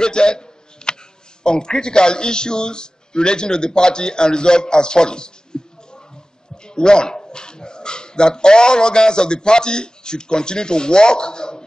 Deliberated on critical issues relating to the party and resolved as follows. One, that all organs of the party should continue to work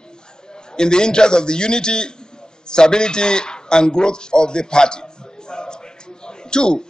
in the interest of the unity, stability, and growth of the party. Two,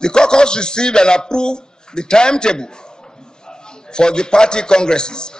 the caucus received and approved the timetable for the party congresses.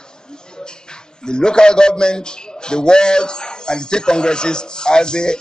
The local government, the world, and the state congresses as they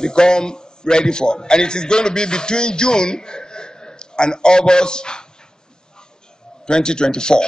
become ready for. And it is going to be between June and August 2024.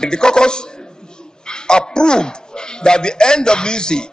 The caucus approved that the NWC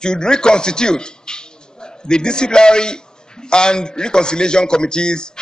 should reconstitute the disciplinary and reconciliation committees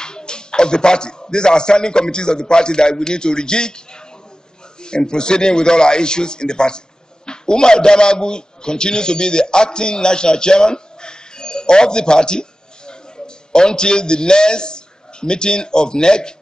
of the party. These are standing committees of the party that we need to rejig in proceeding with all our issues in the party. Umar Damagum continues to be the acting national chairman of the party until the next meeting of NEC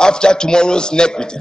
after tomorrow's NEC meeting.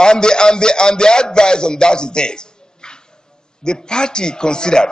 And the, and the, and the advice on that is this. The party considered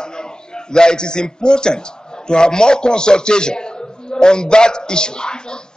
that it is important to have more consultation on that issue.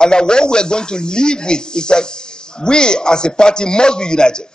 And that what we're going to live with is that we as a party must be united.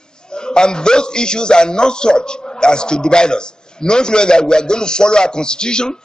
And those issues are not such as to divide us. Knowing that we are going to follow our constitution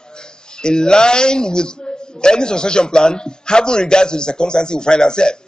in line with any succession plan, having regard to the circumstances we find ourselves.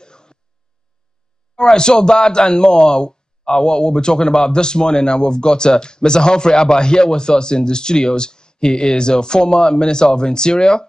All right, so that and more what we'll be talking about this morning. And we've got uh, Mr. Humphrey Abba here with us in the studios. He is a former Minister of Interior,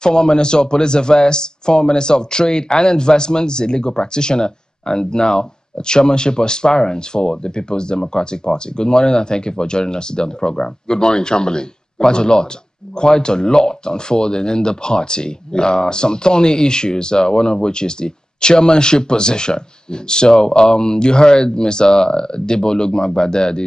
former Minister of Police Affairs, former Minister of Trade and Investment, He's a legal practitioner, and now chairmanship aspirant for the People's Democratic Party. Good morning, and thank you for joining us today on the program. Good morning, Chamberlain. Quite morning. a lot, quite a lot unfolding in the party. Yeah. Uh, some thorny issues, uh, one of which is the chairmanship position. So um, you heard Mr. Debo Ologunagba, the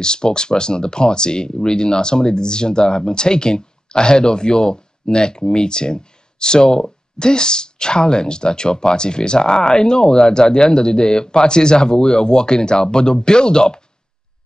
spokesperson of the party, reading out some of the decisions that have been taken ahead of your NEC meeting. So this challenge that your party faces, I know that at the end of the day, parties have a way of working it out, but the build-up,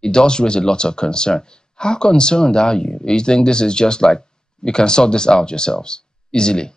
it does raise a lot of concern. How concerned are you? You think this is just like you can sort this out yourselves easily?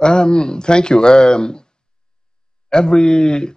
Um, thank you. Um, every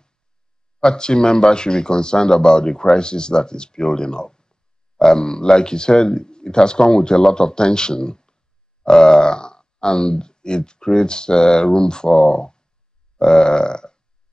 party member should be concerned about the crisis that is building up. Um, like you said, it has come with a lot of tension, uh, and it creates uh, room for uh,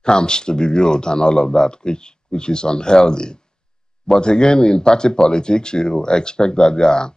camps to be built and all of that, which which is unhealthy. But again, in party politics, you expect that there are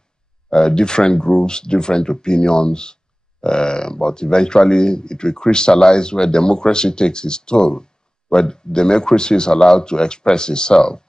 uh, different groups, different opinions, uh, but eventually it will crystallize where democracy takes its toll, where democracy is allowed to express itself.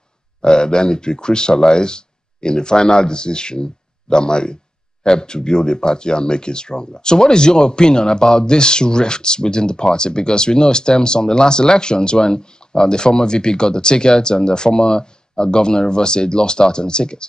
Uh, then it will crystallize in the final decision that might help to build a party and make it stronger. So, what is your opinion about this rift within the party? Because we know it stems from the last elections when uh, the former VP got the ticket and the former uh, governor reversed it, lost out on the ticket.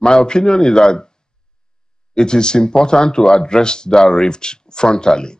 My opinion is that it is important to address that rift frontally.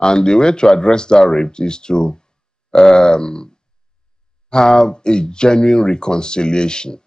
And the way to address that rift is to um, have a genuine reconciliation.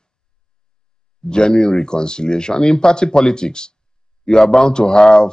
Genuine reconciliation. And in party politics, you are bound to have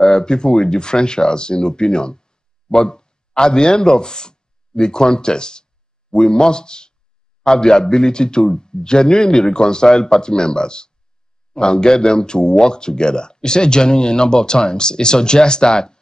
uh, people with differentials in opinion. But at the end of the contest, we must have the ability to genuinely reconcile party members and get them to work together. You said genuine a number of times. It suggests that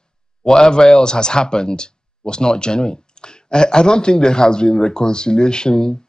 whatever else has happened was not genuine. I, I don't think there has been reconciliation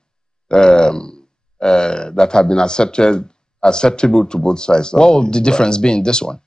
um, uh, that have been accepted acceptable to both sides. What would the difference be in this one?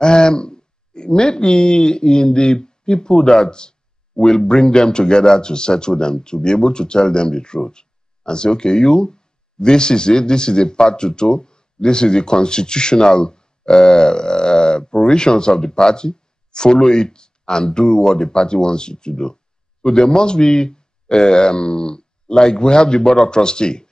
Um, maybe in the people that will bring them together to settle them, to be able to tell them the truth and say, okay, you, this is it, this is the part to toe, this is the constitutional uh, uh, provisions of the party, follow it and do what the party wants you to do. So there must be, um, like we have the board of trustee,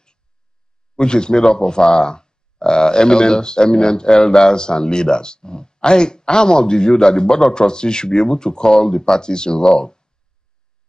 which is made up of our uh, eminent, Elders. eminent elders and leaders. I am of the view that the board of trustees should be able to call the parties involved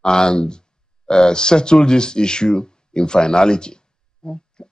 and uh, settle this issue in finality.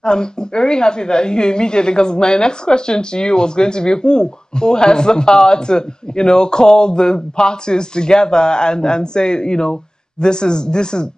I'm very happy that you immediately, because my next question to you was going to be who who has the power to, you know, call the parties together and and say, you know, this is this is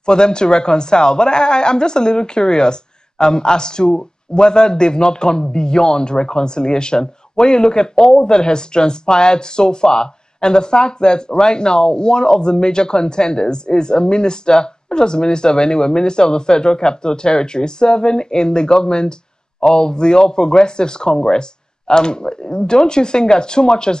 for them to reconcile. But I, I, I'm just a little curious um, as to whether they've not gone beyond reconciliation. When you look at all that has transpired so far, and the fact that right now one of the major contenders is a minister not just a minister of anywhere, minister of the Federal Capital Territory, serving in the government of the All Progressives Congress. Um, don't you think that too much has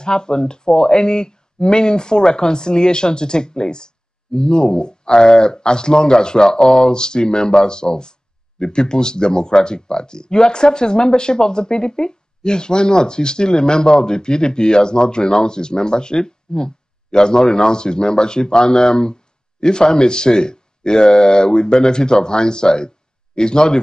happened for any meaningful reconciliation to take place? No, uh, as long as we are all still members of the People's Democratic Party. You accept his membership of the PDP? Yes, why not? He's still a member of the PDP. He has not renounced his membership. Hmm. He has not renounced his membership. And um, if I may say, uh, with benefit of hindsight, it's not the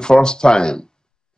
first time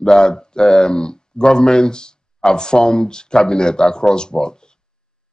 that um, governments have formed cabinet across boards.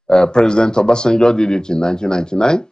Uh, President Obasanjo did it in 1999,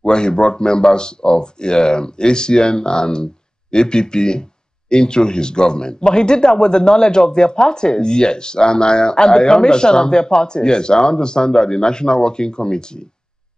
where he brought members of um, ACN and APP into his government. But he did that with the knowledge of their parties Yes, and I and the I permission of their parties. Yes, I understand that the National Working Committee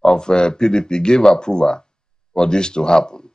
of uh, PDP gave approval for this to happen.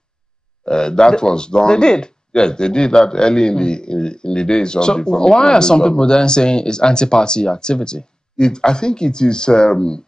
Uh, that was done. They did. Yes, they did that early in the in, in the days of So the formation why are some government. people then saying it's anti-party activity? It, I think it is um,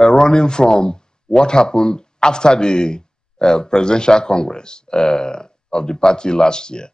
uh, running from what happened after the uh, presidential congress uh, of the party last year.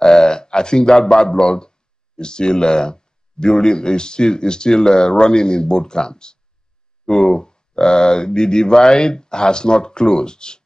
Uh, I think that bad blood is still uh, building, is still is still uh, running in both camps. So uh, the divide has not closed.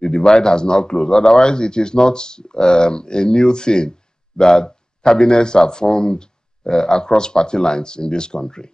The divide has not closed. Otherwise, it is not um, a new thing that cabinets are formed uh, across party lines in this country.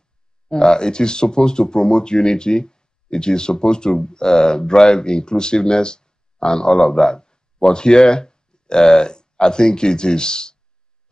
Uh, it is supposed to promote unity. It is supposed to uh, drive inclusiveness and all of that. But here, uh, I think it is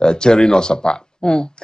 uh, tearing us apart.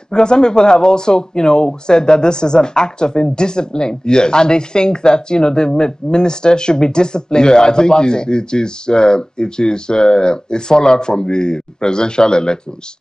Because some people have also, you know, said that this is an act of indiscipline. Yes. And they think that, you know, the minister should be disciplined Yeah, by I the think party. it, it is uh, it is uh, a fallout from the presidential elections.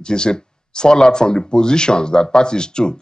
It is a fallout from the positions that parties took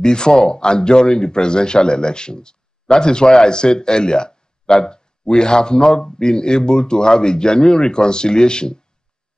before and during the presidential elections. That is why I said earlier that we have not been able to have a genuine reconciliation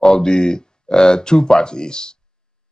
of the uh, two parties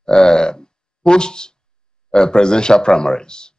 uh, post uh, presidential primaries.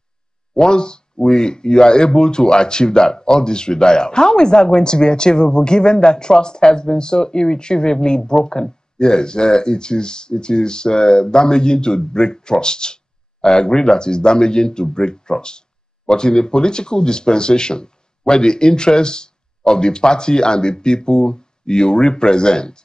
Once we you are able to achieve that, all this will die out. How is that going to be achievable given that trust has been so irretrievably broken? Yes, uh, it is. It is uh, damaging to break trust. I agree that it's damaging to break trust. But in a political dispensation, where the interests of the party and the people you represent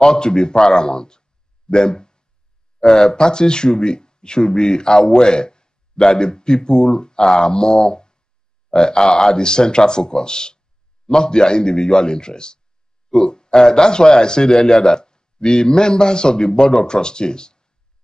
ought to be paramount, then uh, parties should be should be aware that the people are more uh, are, are the central focus, not their individual interests. So uh, that's why I said earlier that the members of the board of trustees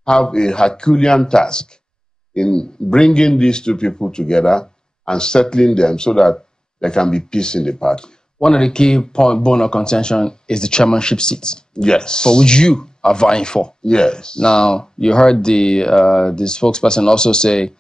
have a Herculean task in bringing these two people together and settling them so that there can be peace in the party. One of the key point bone of contention is the chairmanship seat, Yes. for which you are vying for. yes. Now, you heard the uh, the spokesperson also say,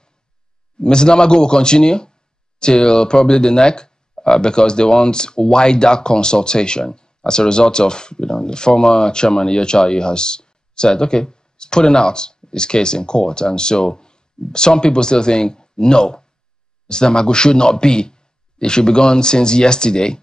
Mr. Damagum will continue till probably the NEC uh, because they want wider consultation. As a result of, you know, the former chairman Ayu has said, okay, he's putting out his case in court. And so some people still think, no, Mr. Damagum should not be. They should be gone since yesterday.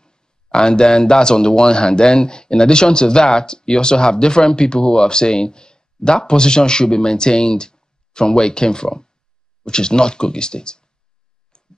And then that's on the one hand. Then, in addition to that, you also have different people who are saying that position should be maintained from where it came from, which is not Kogi State.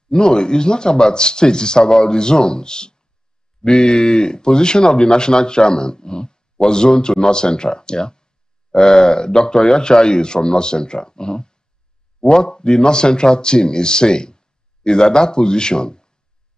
No, it's not about states, it's about the zones. The position of the national chairman was zoned to North Central. Yeah. Uh, Dr. Iyorchia Ayu is from North Central. Mhm. What the North Central team is saying is that that position,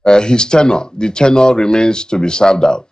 uh, his tenure, the tenure remains to be served out,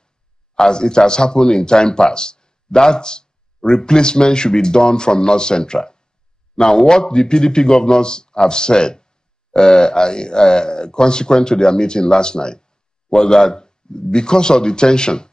as it has happened in time past. That replacement should be done from North Central. Now, what the PDP governors have said, uh, uh, consequent to their meeting last night, was that because of the tension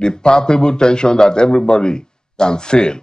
the palpable tension that everybody can feel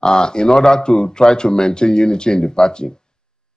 uh, in order to try to maintain unity in the party.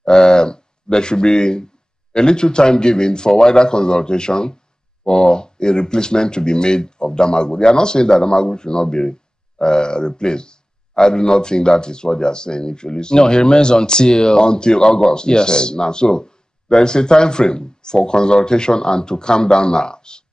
Uh, there should be a little time given for wider consultation for a replacement to be made of Damagum. They are not saying that Damagum should not be uh, replaced. I do not think that is what they are saying. If you listen, No, he remains until. until August. he Yes. said. Now, so there is a time frame for consultation and to calm down nerves,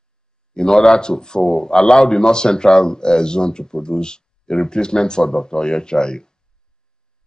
in order to for allow the North Central uh, Zone to produce a replacement for Dr. Oyechayo.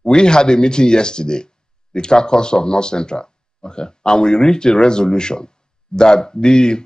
We had a meeting yesterday, the caucus of North Central, Okay. and we reached a resolution that the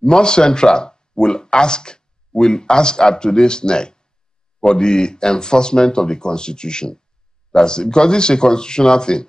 North Central will ask will ask at today's NEC for the enforcement of the Constitution. That's it. because this is a constitutional thing.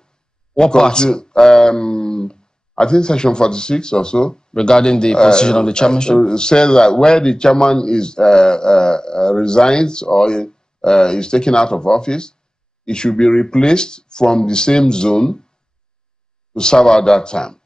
What part Um, I think Section 46 or so regarding the position of the uh, chairmanship? uh, says that where the chairman is uh, uh, uh, resigns or uh, is taken out of office, it should be replaced from the same zone to serve out that term.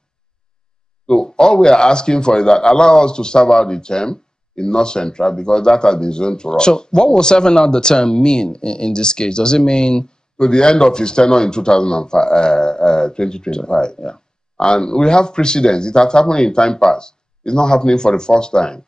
So all we are asking for is that allow us to serve out the term in North Central because that has been zoned to us. So, what will serving out the term mean in, in this case? Does it mean to the end of his tenure in 2005, uh, uh, 2025. Yeah. And we have precedents. It has happened in time past. It's not happening for the first time.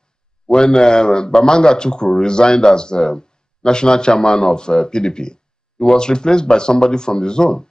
When uh, Bamanga Tukur resigned as the national chairman of uh, PDP, he was replaced by somebody from the zone.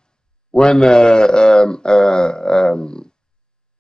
When uh, um, uh, um,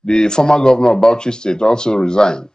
the former governor of Bauchi State also resigned,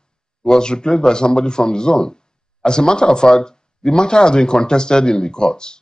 he was replaced by somebody from the zone. As a matter of fact, the matter has been contested in the courts.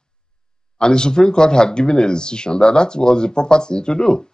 And the Supreme Court had given a decision that that was the proper thing to do.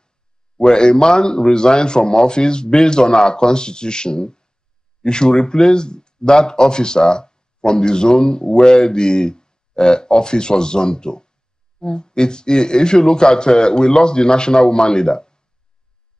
Where a man resigns from office based on our constitution, you should replace that officer from the zone where the uh, office was zoned to. It's, if you look at, uh, we lost the national woman leader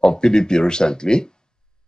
of PDP recently,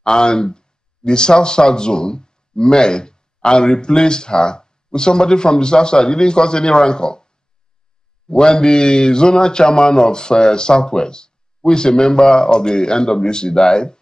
and the South South zone met and replaced her with somebody from the South Side. It didn't cause any rancor when the zonal chairman of uh, Southwest, who is a member of the NWC, died,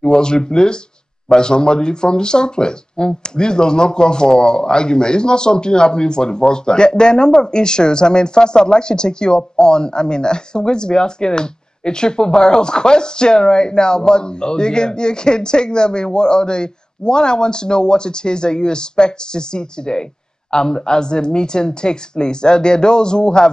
he was replaced by somebody from the Southwest. This does not call for argument. It's not something happening for the first time. There, there are a number of issues. I mean, first, I'd like to take you up on. I mean, I'm going to be asking a, a triple barrels question right now, but Oh, you can you can take them in what order. One, I want to know what it is that you expect to see today, um, as the meeting takes place. Uh, there are those who have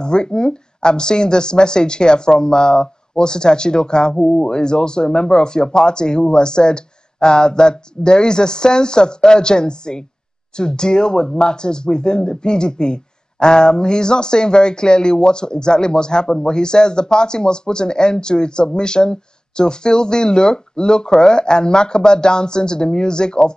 written. I'm seeing this message here from uh, Osita Chidoka, who is also a member of your party, who has said uh, that there is a sense of urgency to deal with matters within the PDP. Um, he's not saying very clearly what exactly must happen, but he says the party must put an end to its submission to filthy luc- lucre and macabre dancing to the music of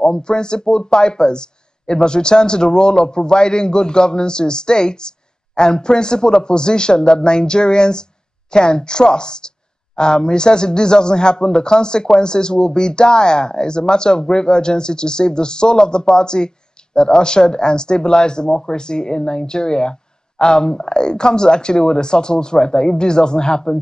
unprincipled pipers. It must return to the role of providing good governance to its states and principled opposition that Nigerians can trust. Um, he says if this doesn't happen, the consequences will be dire. It's a matter of grave urgency to save the soul of the party that ushered and stabilized democracy in Nigeria. Um, it comes actually with a subtle threat that if this doesn't happen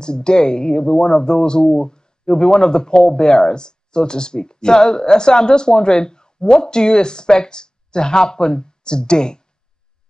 today, he'll be one of those who he'll be one of the pallbearers, so to speak. So, uh, so I'm just wondering, what do you expect to happen today?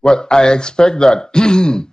Well, I expect that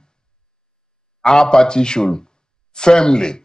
our party should firmly,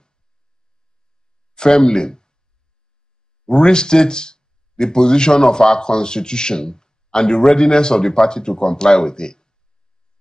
firmly restate the position of our constitution and the readiness of the party to comply with it.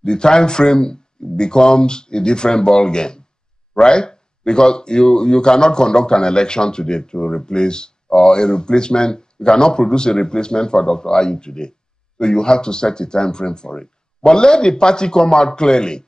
The time frame becomes a different ball game, right? Because you, you cannot conduct an election today to replace or a replacement. You cannot produce a replacement for Dr. Ayu today. So you have to set a time frame for it. But let the party come out clearly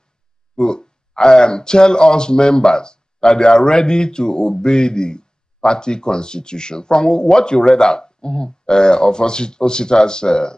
to um, tell us members that they are ready to obey the party constitution. From what you read out uh, of Osi- Osita's uh,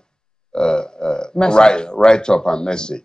uh, uh, Message. write, write up and message,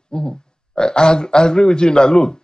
I, I, I agree with you in that. Look,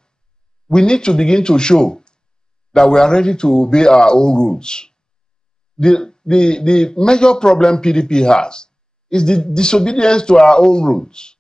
we need to begin to show that we are ready to obey our own rules. The, the, the major problem PDP has is the disobedience to our own rules.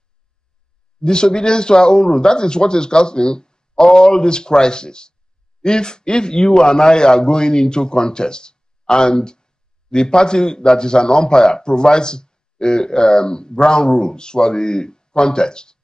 Disobedience to our own rules. That is what is causing all this crisis. If, if you and I are going into contest and the party that is an umpire provides uh, um, ground rules for the contest.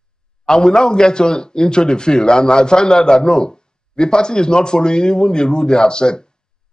And we now get on, into the field, and I find out that no, the party is not following even the rule they have set,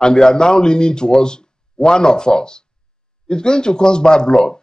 and they are now leaning towards one of us. It's going to cause bad blood.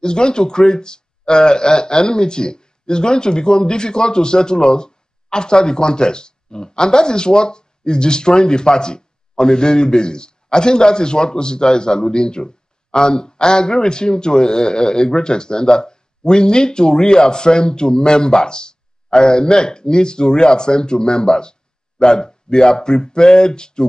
It's going to create uh, uh, enmity. It's going to become difficult to settle us after the contest. And that is what is destroying the party on a daily basis. I think that is what Osita is alluding to. And I agree with him to a, a, a great extent that we need to reaffirm to members, uh, NEC needs to reaffirm to members that they are prepared to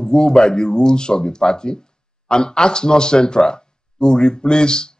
go by the rules of the party and ask North Central to replace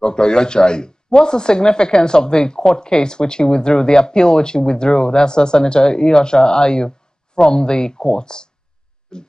Dr. Iyorchia Ayu. What's the significance of the court case which he withdrew, the appeal which he withdrew? That's uh, Senator Iyorchia Ayu from the courts.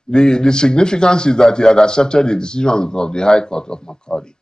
The, the significance is that he had accepted the decision of the High Court of Makurdi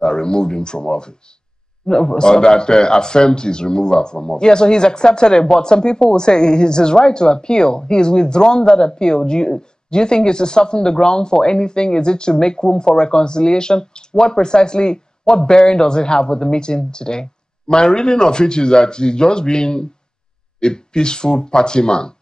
that removed him from office, No, or so- that uh, affirmed his removal from office. yeah, so he's accepted it, but some people will say it's his right to appeal. He's withdrawn that appeal. Do you do you think it's to soften the ground for anything? Is it to make room for reconciliation? What precisely, what bearing does it have with the meeting today? My reading of it is that he's just being a peaceful party man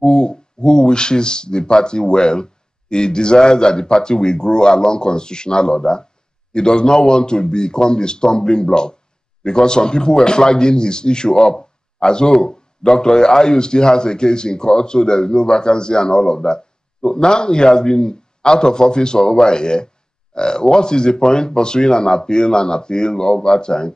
who, who wishes the party well. He desires that the party will grow along constitutional order. He does not want to become the stumbling block because some people were flagging his issue up as though Dr. Ayu still has a case in court, so there is no vacancy and all of that. So now he has been out of office for over a year. Uh, what is the point pursuing an appeal and appeal over time?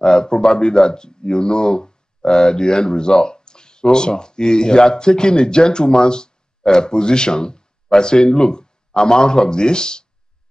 Uh, probably that you know uh, the end result. So, So, he, he yeah. had taken a gentleman's uh, position by saying, "Look, I'm out of this.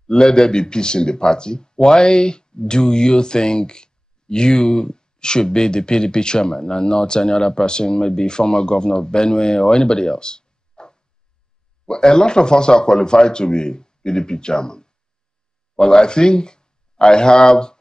Let there be peace in the party." Why do you think you should be the PDP chairman and not any other person, maybe former governor of Benue or anybody else? Well, a lot of us are qualified to be PDP chairman. Well, I think I have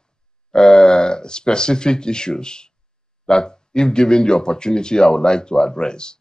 uh, specific issues that, if given the opportunity, I would like to address.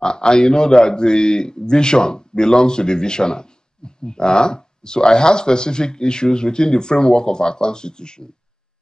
Uh, and you know that the vision belongs to the visionary. Uh, so I have specific issues within the framework of our constitution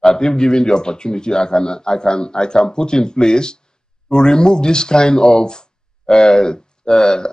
that, if given the opportunity, I can, I can, I can put in place to remove this kind of uh, uh,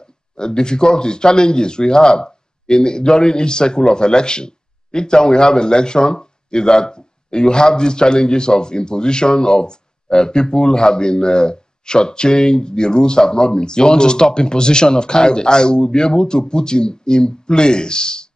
difficulties, challenges we have in during each cycle of election. Each time we have election, is that you have these challenges of imposition of uh, people have been uh, shortchanged, the rules have not been followed. You want to stop imposition of I, candidates? I will be able to put in, in place,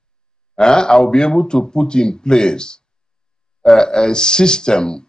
uh, I will be able to put in place a, a system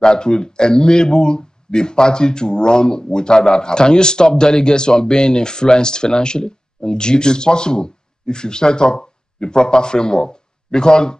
that will enable the party to run without that happening. Can you stop delegates from being influenced financially and It is possible if you set up the proper framework. Because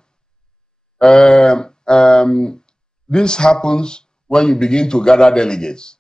um, um, this happens when you begin to gather delegates.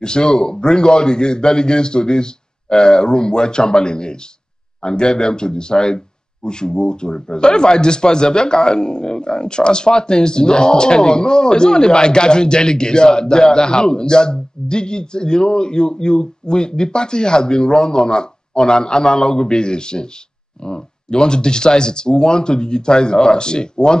You say, oh, bring all the delegates to this uh, room where Chamberlain is and get them to decide who should go to represent. But if I disperse them, they can, they can transfer things to No, their delegates. no, It's they- only they by are- gathering delegates are- that, are- that happens. They are digit, you know, you, you, we, the party has been run on an, on an analog basis since. You want to digitize it. We want to digitize the Oh, party. We want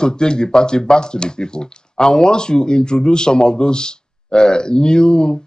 to take the party back to the people. And once you introduce some of those uh, new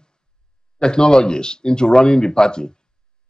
technologies into running the party,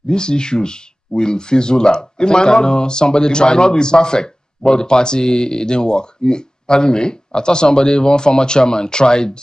these issues will fizzle out. It might not, somebody it tried might not be it, perfect, but the party it didn't work. you- pardon me. I thought somebody, one former chairman, tried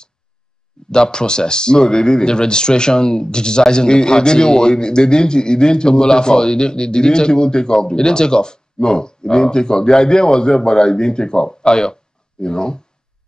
that process. No, they didn't. The registration, digitizing the it, it didn't. It- They didn't. It didn't even take for- off. it didn't- it It didn't didn't take- even take off. It didn't take off. No, it didn't Oh. take off. The idea was there, but it didn't take off. Oh, yeah. You know.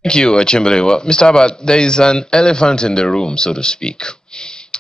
Thank you, uh, Chamberlain. Well, Mr. Abbott, there is an elephant in the room, so to speak.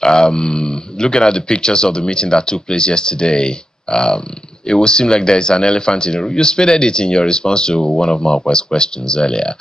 Um, looking at the pictures of the meeting that took place yesterday, um, it would seem like there is an elephant in the room. You stated it in your response to one of Marquez's questions earlier.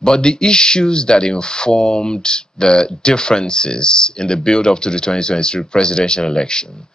But the issues that informed the differences in the build up to the 2023 presidential election,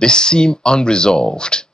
they seem unresolved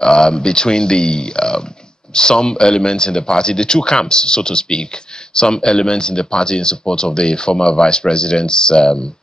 um, between the um, some elements in the party, the two camps, so to speak, some elements in the party in support of the former vice president's um,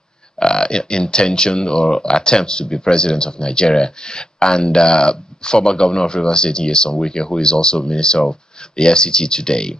uh, intention or attempt to be president of Nigeria, and uh, former governor of Rivers State, Nyesom Wike, who is also minister of the FCT today.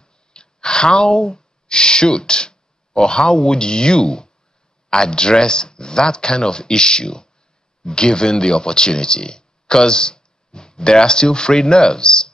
How should or how would you address that kind of issue given the opportunity? Because there are still frayed nerves.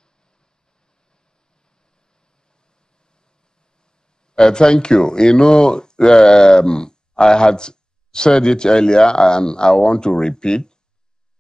Uh, thank you. You know, um, I had said it earlier, and I want to repeat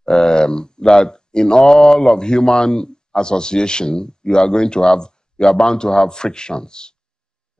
um, that in all of human association, you are going to have, you are bound to have frictions.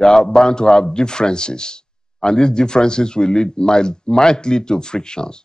You are bound to have differences, and these differences will lead might might lead to frictions.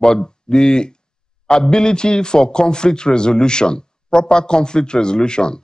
But the ability for conflict resolution, proper conflict resolution,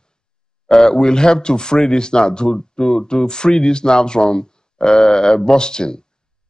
uh, will help to free this now to, to, to free this nerves from uh, busting.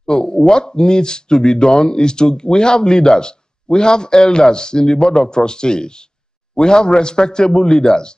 So what needs to be done is to we have leaders, we have elders in the board of trustees, we have respectable leaders.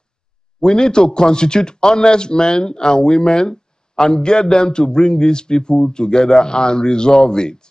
We need to constitute honest men and women and get them to bring these people together and resolve it.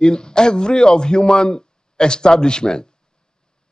In every of human establishment,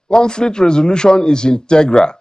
conflict resolution is integral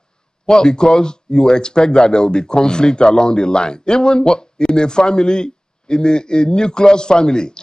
Well, because you expect that there will be conflict hmm. along the line. Even Well- in a family, in a, a nucleus family,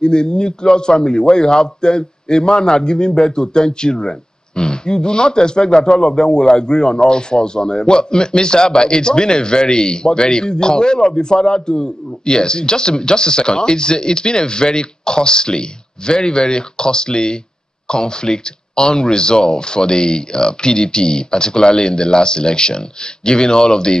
in a nucleus family where you have 10, a man had given birth to 10 children. Hmm. You do not expect that all of them will agree on all fours on everything. well, M- Mr. Abba, it's been a very, but very it is the role of the father to Yes, to- just a, just a second. Huh? It's it's been a very costly, very very costly conflict unresolved for the uh, PDP, particularly in the last election, given all of the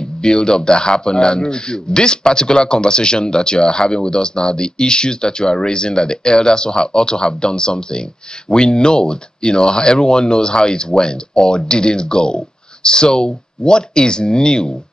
build-up that happened I and agree with you. this particular conversation that you are having with us now, the issues that you are raising, that the elders ought to have done something. We know, you know, everyone knows how it went or didn't go. So, what is new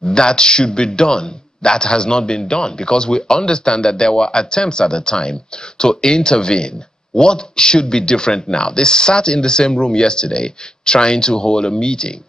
that should be done that has not been done because we understand that there were attempts at the time to intervene. What should be different now? They sat in the same room yesterday trying to hold a meeting.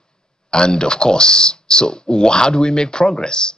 And of course, so how do we make progress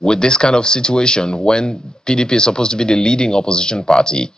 with this kind of situation when PDP is supposed to be the leading opposition party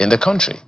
in the country?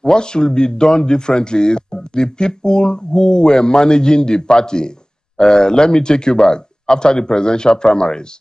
what should be done differently is the people who were managing the party. Uh, let me take you back after the presidential primaries.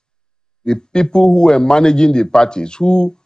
The people who were managing the parties, who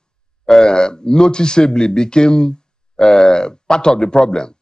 uh, noticeably became uh, part of the problem,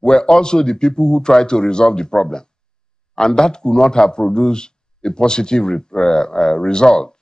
were also the people who tried to resolve the problem. And that could not have produced a positive re- uh, uh, result.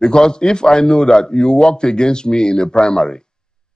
Because if I know that you worked against me in a primary,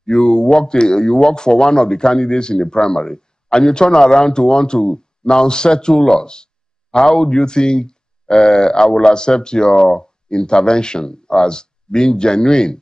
you worked you work for one of the candidates in the primary and you turn around to want to now settle us how do you think uh, i will accept your intervention as being genuine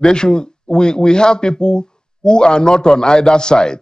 they should we we have people who are not on either side.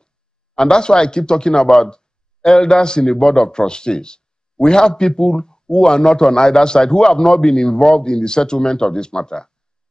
And that's why i keep talking about elders in the board of trustees. We have people who are not on either side who have not been involved in the settlement of this matter.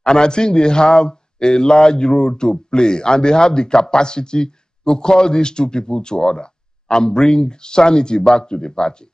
And i think they have a large role to play, and they have the capacity to call these two people to order and bring sanity back to the party,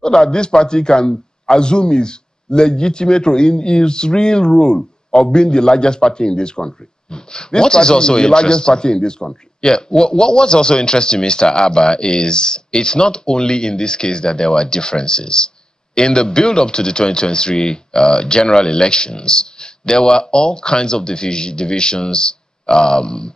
so that this party can assume its legitimate role in its real role of being the largest party in this country. This What is also the largest party in this country. Yeah, what, what what's also interesting, Mr. Abba, is it's not only in this case that there were differences. In the build up to the 2023 uh, general elections, there were all kinds of divis- divisions, um,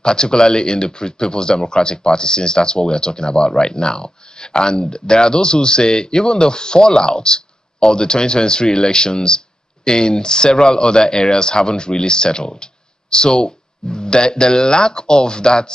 particularly in the People's Democratic Party, since that's what we are talking about right now. And there are those who say even the fallout of the 2023 elections in several other areas haven't really settled. So the, the lack of that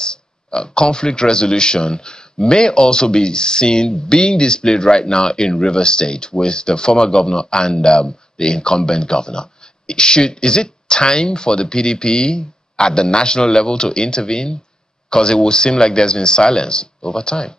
uh, conflict resolution may also be seen being displayed right now in River State with the former governor and um, the incumbent governor. Should is it time for the PDP at the national level to intervene? Because it would seem like there's been silence over time.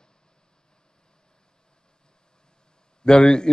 There is,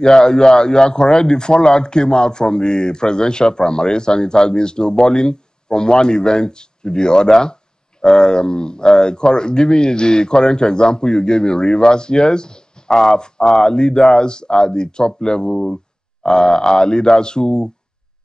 yeah, you are you are correct. The fallout came out from the presidential primaries, and it has been snowballing from one event to the other. Um, uh, giving you the current example you gave in Rivers, yes, our, our leaders at the top level uh, are leaders who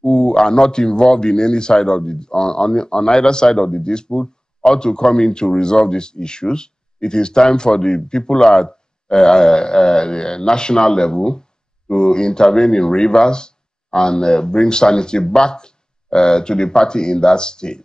who are not involved in any side of the on, on, on either side of the dispute ought to come in to resolve these issues. It is time for the people at national level to intervene in rivers and uh, bring sanity back uh, to the party in that state.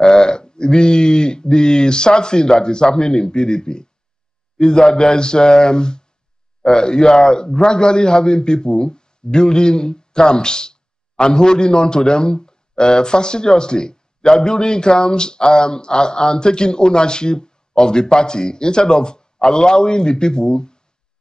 Uh, the the sad thing that is happening in PDP is that there's um, uh, you are gradually having people building camps and holding on to them uh, fastidiously. They are building camps um, and taking ownership of the party instead of allowing the people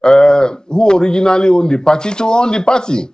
uh, who originally owned the party to own the party.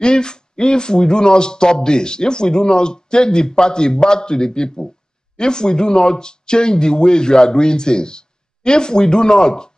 If if we do not stop this, if we do not take the party back to the people, if we do not change the ways we are doing things, if we do not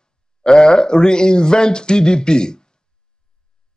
uh, reinvent PDP,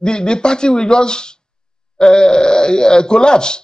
the, the party will just uh, uh, collapse.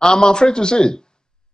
I'm afraid to say.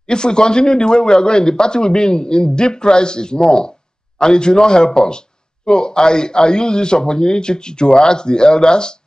If we continue the way we are going, the party will be in, in deep crisis more, and it will not help us. So I, I use this opportunity to, to ask the elders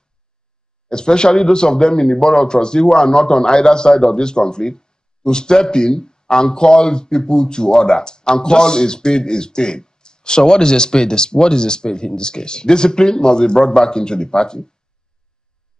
especially those of them in the board of trustees who are not on either side of this conflict, to step in and call people to order and call Just, a spade a spade. So, what is a spade? What is a spade in this case? Discipline must be brought back into the party.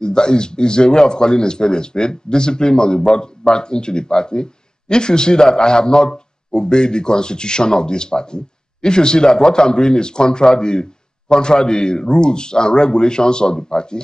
That is, is a way of calling a spade a spade. Discipline must be brought back into the party. If you see that I have not obeyed the constitution of this party, if you see that what I'm doing is contra the contra the rules and regulations of the party,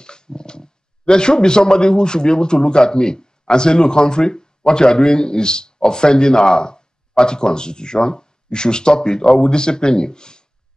there should be somebody who should be able to look at me and say, look, Humphrey, what you are doing is offending our party constitution. You should stop it or we'll discipline you.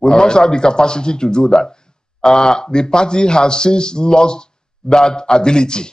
We All must right. have the capacity to do that. Uh, the party has since lost that ability.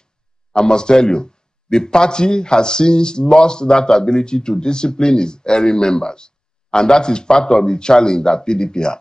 I must tell you, the party has since lost that ability to discipline its area members. And that is part of the challenge that PDP has.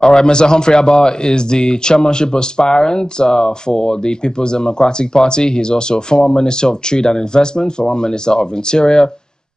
All right, Mr. Humphrey Abah is the chairmanship aspirant uh, for the People's Democratic Party. He's also former Minister of Trade and Investment, former Minister of Interior,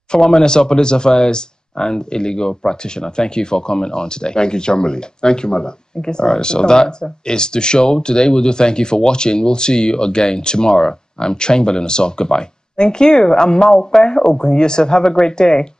former Minister of Police Affairs, and a legal practitioner. Thank you for coming on today. Thank you, Chamberlain. Thank you, madam. Thank you so All right, so that is the show today. We'll do thank you for watching. We'll see you again tomorrow. I'm Chamberlain Asaf. Goodbye. Thank you. I'm Maupe Ogun Yusuf. Have a great day.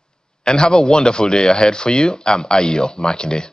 And have a wonderful day ahead for you. I'm Ayo Makinde.